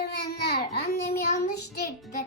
sevenler. Annem yanlış çekti.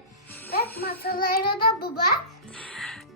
Bak masalara da bu bak.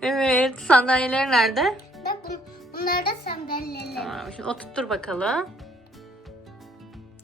Evet sandalyeler nerede? Bak bun, bunlar da sandalyeler. Tamam şimdi oturttur bakalım.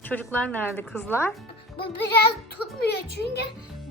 Çocuklar nerede kızlar? Bu biraz tutmuyor çünkü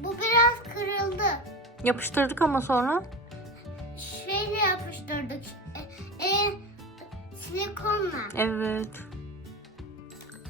bu biraz kırıldı. Yapıştırdık ama sonra. Şeyle yapıştırdık. E, e, silikonla. Evet.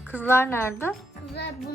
Kızlar nerede? Kızlar bu,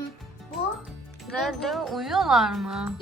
bu Nerede? Uyuyorlar mı?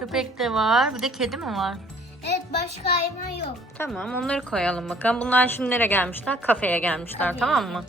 Köpek de var. Bir de kedi mi var? Evet başka hayvan yok. Tamam onları koyalım bakalım. Bunlar şimdi nereye gelmişler? Kafeye gelmişler Kafeye. tamam mı?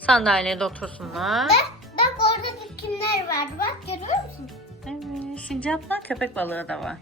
Sandalyede otursunlar. Bak, bak orada kimler var. Bak görüyor musun? Evet, sincaplar köpek balığı da var.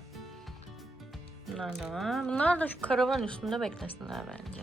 Bunlar da var. Bunlar da şu karavan üstünde beklesinler bence.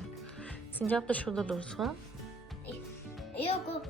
Sincap da şurada dursun. Yok o.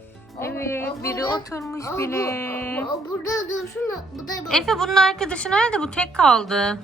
Evet, biri oturmuş bu- bile. O, o burada dursun. o- Bu da bu. Efe bunun arkadaşı nerede? Bu tek kaldı.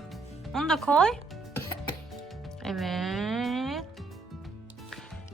Onu da koy. Evet.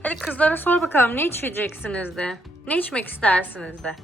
Hadi kızlara sor bakalım ne içeceksiniz de? Ne içmek istersiniz de?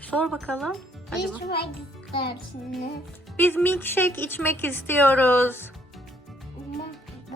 Sor bakalım. Ne Hadi bak. içmek istersiniz? Biz milkshake içmek istiyoruz.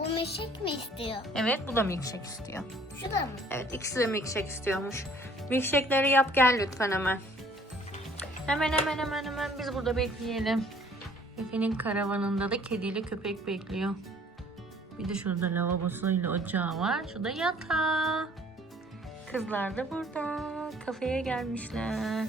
Bu, mişik mi istiyor? Evet bu da milkshake istiyor. Şu da mı? Evet ikisi de milkshake istiyormuş. Milkshake'leri yap gel lütfen hemen. Hemen hemen hemen hemen biz burada bekleyelim. Efe'nin karavanında da kediyle köpek bekliyor. Bir de şurada lavabosuyla ocağı var. Şurada yatağı. Kızlar da burada. Kafeye gelmişler.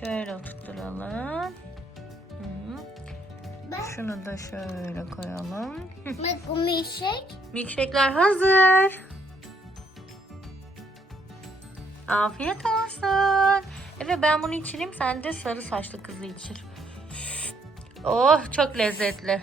Şöyle oturtturalım. Şunu da şöyle koyalım. bu mişik. Milkshake'ler hazır. Afiyet olsun. Evet ben bunu içireyim. Sen de sarı saçlı kızı içir. Oh çok lezzetli.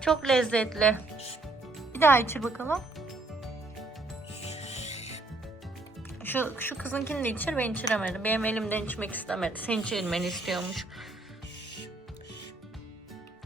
Çok lezzetli. Bir daha içir bakalım. Şu, şu kızınkini de içir ben içiremedim. Benim elimden içmek istemedi. Sen içirmeni istiyormuş.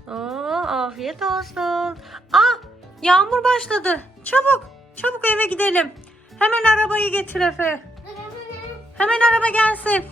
Oo, afiyet olsun. Ah yağmur başladı. Çabuk çabuk eve gidelim. Hemen arabayı getir Efe. Hemen. Araba gelsin.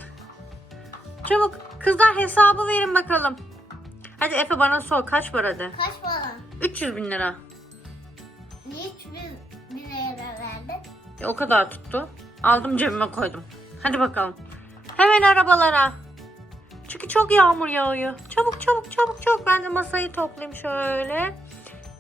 Çabuk kızlar hesabı verin bakalım. Hadi Efe bana sor kaç para hadi. Kaç para? 300 bin lira. Niye 300 bin lira verdin? E, o kadar tuttu. Aldım cebime koydum. Hadi bakalım. Hemen arabalara. Çünkü çok yağmur yağıyor. Çabuk çabuk çabuk çabuk. Ben de masayı toplayayım şöyle.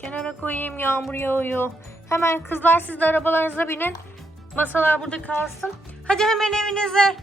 Kenara koyayım yağmur yağıyor. Hemen kızlar siz de arabalarınıza binin. Masalar burada kalsın. Hadi hemen evinize.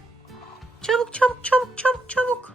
Çabuk çabuk çabuk çabuk çabuk.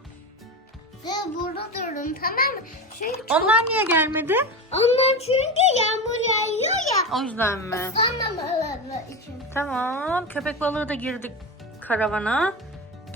Dur burada durdum tamam mı? Çünkü çok- Onlar niye gelmedi? Onlar çünkü yağmur yağıyor ya. O yüzden mi? Sanmamaları için. Tamam. Köpek balığı da girdik karavana.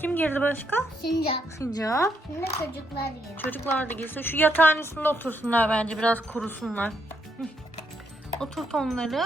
Kim girdi başka? Sincap. Sincap. Şimdi çocuklar yiyor. Çocuklar da gitsin. Şu yatağın üstünde otursunlar bence. Biraz kurusunlar. Oturt onları.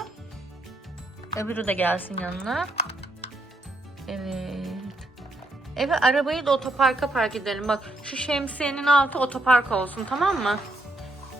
Öbürü de gelsin yanına. Evet. Evet arabayı da otoparka park edelim. Bak şu şemsiyenin altı otopark olsun tamam mı?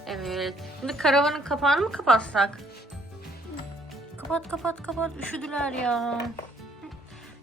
Evet. Şimdi karavanın kapağını mı kapatsak? Kapat kapat kapat. Üşüdüler ya.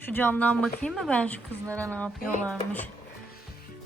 Şu camdan bakayım mı ben şu kızlara ne yapıyorlarmış.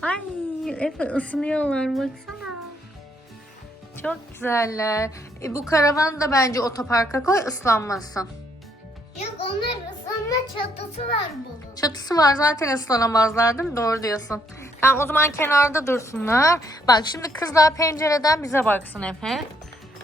Ay Efe ısınıyorlar baksana. Çok güzeller. E, bu karavanı da bence otoparka koy ıslanmasın. Yok onlar ıslanma çatısı var bunun. Çatısı var zaten ıslanamazlar değil mi? Doğru diyorsun. Tamam o zaman kenarda dursunlar. Bak şimdi kızlar pencereden bize baksın Efe.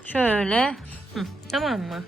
Şöyle. Hı, tamam mı?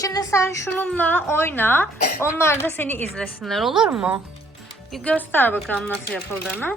Şimdi sen şununla oyna. Onlar da seni izlesinler olur mu? Bir göster bakalım nasıl yapıldığını.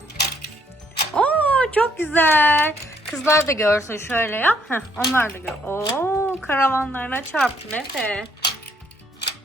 Oo çok güzel. Kızlar da görsün şöyle yap. Heh, onlar da gör. Oo karavanlarına çarptın Efe.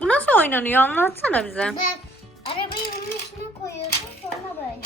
Bu nasıl oynanıyor anlatsana bize. Bak arabayı bunun içine koyuyorsun sonra böyle.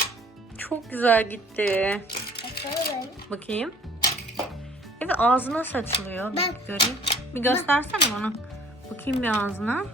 Çok güzel gitti. Böyle. Bakayım. Evet ağzına saçılıyor. Bir Bak. göreyim. Bir göstersene bana. Bakayım bir ağzına.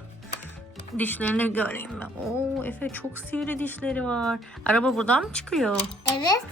Dişlerini bir göreyim ben. Oo Efe çok sivri dişleri var. Araba buradan mı çıkıyor? Evet.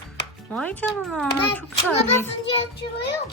Vay canına. Bak çok şuna güzelmiş. basınca açılıyor.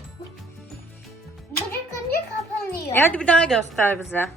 Bırakınca kapanıyor. E hadi bir daha göster bize.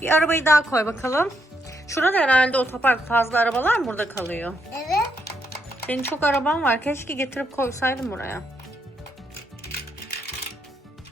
Bir arabayı daha koy bakalım. Şurada herhalde otopark fazla arabalar mı burada kalıyor? Evet. Benim çok arabam var. Keşke getirip koysaydım buraya.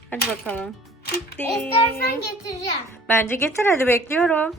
Hadi bakalım. Bitti. İstersen getireceğim. Bence getir hadi bekliyorum.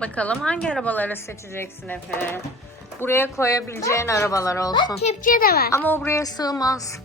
Bakalım hangi arabaları seçeceksin Efe? Buraya koyabileceğin arabalar olsun. Bak kepçe de var. Ama o buraya sığmaz.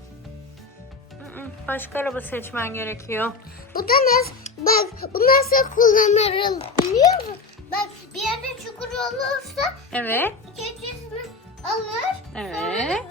Başka araba seçmen gerekiyor. Bu da nasıl, bak bu nasıl kullanılır biliyor musun? Bak bir yerde çukur olursa Evet. kepçesini alır. Evet.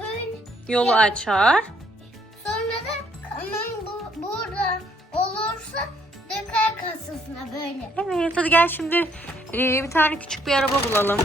Yolu açar. Döker kasasına böyle. Evet hadi gel şimdi e, bir tane küçük bir araba bulalım.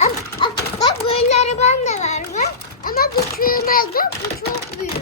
Am- am- Bak böyle araban da var bak. Ama bu sığmaz bak bu çok büyük.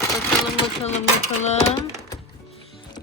Bakalım bakalım bakalım.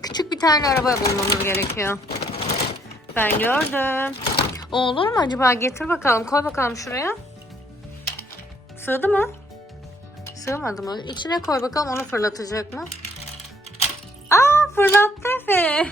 Küçük bir tane araba bulmamız gerekiyor. Ben gördüm. O olur mu acaba? Getir bakalım. Koy bakalım şuraya. Sığdı mı? Sığmadı mı? İçine koy bakalım onu fırlatacak mı? Aa fırlattı Efe.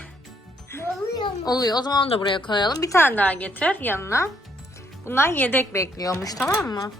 Oluyor mu? Oluyor. O zaman onu da buraya koyalım. Bir tane daha getir yanına. Bunlar yedek bekliyormuş tamam mı?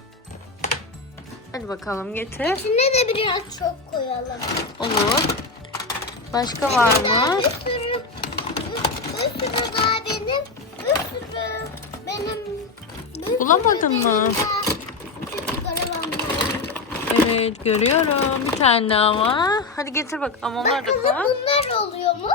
Hadi bakalım getir. İçine de biraz çok koyalım. Olur. Başka var mı? Bir sürü, bir, bir sürü daha benim, bir sürü benim. bir sürü Bulamadın benim mı? daha arabam var. Evet görüyorum. Bir tane daha var. Hadi getir bakalım onlar da Bakalım bunlar oluyor mu?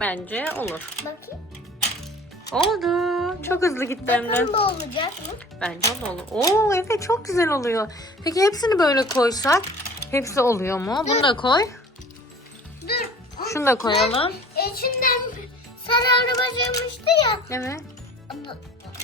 Bence olur. Bakayım. Oldu. Çok hızlı gitti hem de. Bakalım bu olacak mı? Bence o da olur. Oo evet çok güzel oluyor. Peki hepsini böyle koysak hepsi oluyor mu? Bunu da koy. Dur. Şunu da koyalım. Ben içinden sarı araba çıkmıştı ya. Evet. Onu-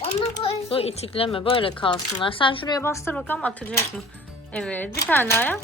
Onu koy. Dur itikleme böyle kalsınlar. Sen şuraya bastır bakalım atacak mı? Evet bir tane daha yap.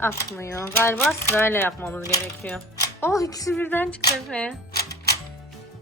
Atmıyor. Galiba sırayla yapmamız gerekiyor. Oh ikisi birden çıktı Efe.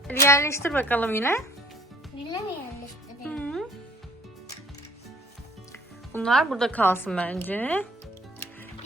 Hadi yerleştir bakalım yine. Bile mi yerleştireyim? Hı. Bunlar burada kalsın bence.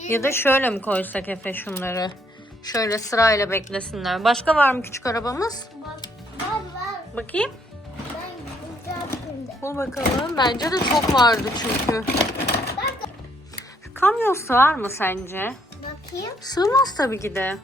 Ya da şöyle mi koysak Efe şunları? Şöyle sırayla beklesinler. Başka var mı küçük arabamız? Bak, var var. Bakayım. Ben. Bul bakalım. Bence de çok vardı çünkü. Kamyon sığar mı sence? bakayım. Sığmaz tabii ki de.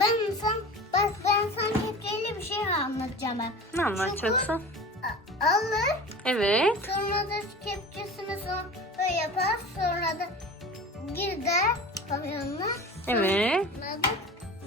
Ben sen bak ben sana kepçeyle bir şey anlatacağım ben. Ne anlatacaksın? Alır Evet. sonra da kepçesini sonra böyle yapar sonra da gider kamyonuna Evet. sonra da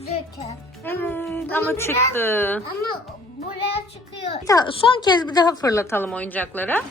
döker. Evet ama biraz- çıktı. Ama buraya çıkıyor. Bir daha, son kez bir daha fırlatalım oyuncakları.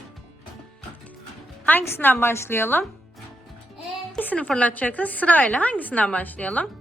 Hangisinden başlayalım? Hangisini fırlatacaksın? Sırayla hangisinden başlayalım?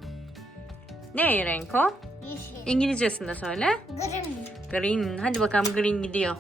Ne renk o? yeşil. İngilizcesinde söyle. Green. Green. Hadi bakalım green gidiyor.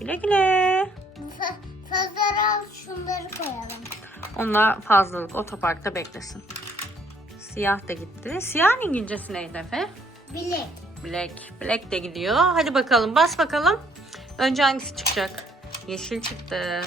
Güle güle. Bu fa- fazla al şunları koyalım. Onlar fazlalık otoparkta beklesin. Siyah da gitti. Siyahın İngilizcesi neydi Efe? Bilek. Black. Black de gidiyor. Hadi bakalım bas bakalım. Önce hangisi çıkacak? Yeşil çıktı.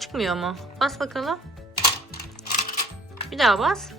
Çıkmıyor mu? Bas bakalım. Bir daha bas.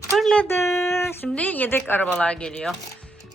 Fırladı. Şimdi yedek arabalar geliyor.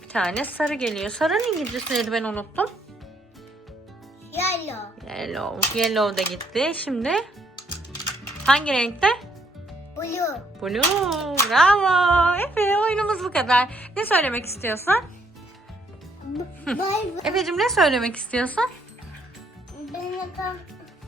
Bir tane sarı geliyor. Sarının İngilizcesi neydi ben unuttum. Yellow. Yellow. Yellow da gitti. Şimdi hangi renkte? Blue. Blue. Bravo. Efe oyunumuz bu kadar. Ne söylemek istiyorsun? Efe'cim ne söylemek istiyorsun? Kan-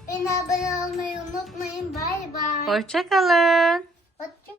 beni abone olmayı unutmayın. Bay bay. Hoşçakalın. Hoşça